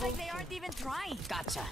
like they aren't even trying. Gotcha.